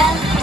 난